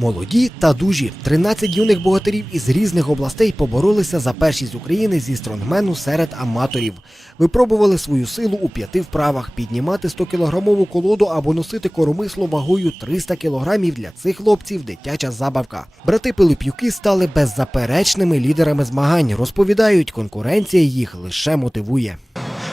Молоді та дужі 13 юних богатирів із різних областей поборолися за першість України зі стронгмену серед аматорів. Випробували свою силу у п'яти вправах. Піднімати 100-кілограмову колоду або носити коромисло вагою 300 кілограмів для цих хлопців дитяча забавка. Брати Пилип'юки стали беззаперечними лідерами змагань. Розповідають, конкуренція їх лише мотивує.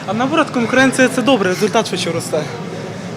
А наоборот, конкуренція це добре, результат швидше росте.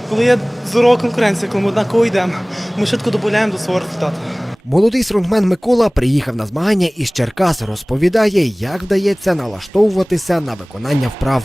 Коли є здорова конкуренція, коли ми однаково йдемо, ми швидко додаємо до свого результату. Молодий стронгмен Микола приїхав на змагання із Черкас. Розповідає, як вдається налаштовуватися на виконання вправ.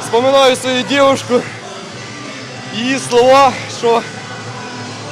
Вспоминаю свою дівчинку, її слова, що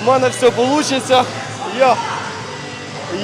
в мене все вийде, я,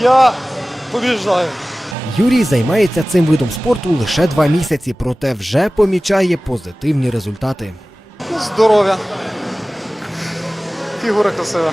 я побіждаю. Юрій займається цим видом спорту лише два місяці, проте вже помічає позитивні результати. Здоров'я. Фігура красива,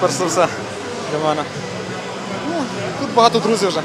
перш за все, для мене. Ну, тут багато друзів вже,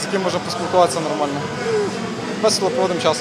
з якими можна поспілкуватися нормально. Весело проводимо час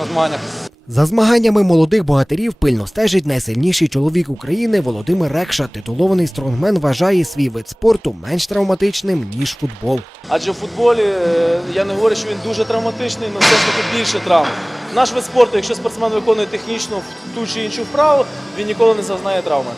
на змаганнях. За змаганнями молодих богатирів пильно стежить найсильніший чоловік України Володимир Рекша. Титулований стронгмен вважає свій вид спорту менш травматичним ніж футбол. Адже в футболі е, я не говорю, що він дуже травматичний, але все ж таки більше травм. Наш вид спорту, якщо спортсмен виконує технічно ту чи іншу вправу, він ніколи не зазнає травми.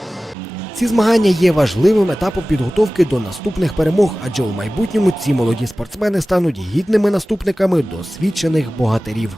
Ці змагання є важливим етапом підготовки до наступних перемог, адже у майбутньому ці молоді спортсмени стануть гідними наступниками досвідчених богатирів.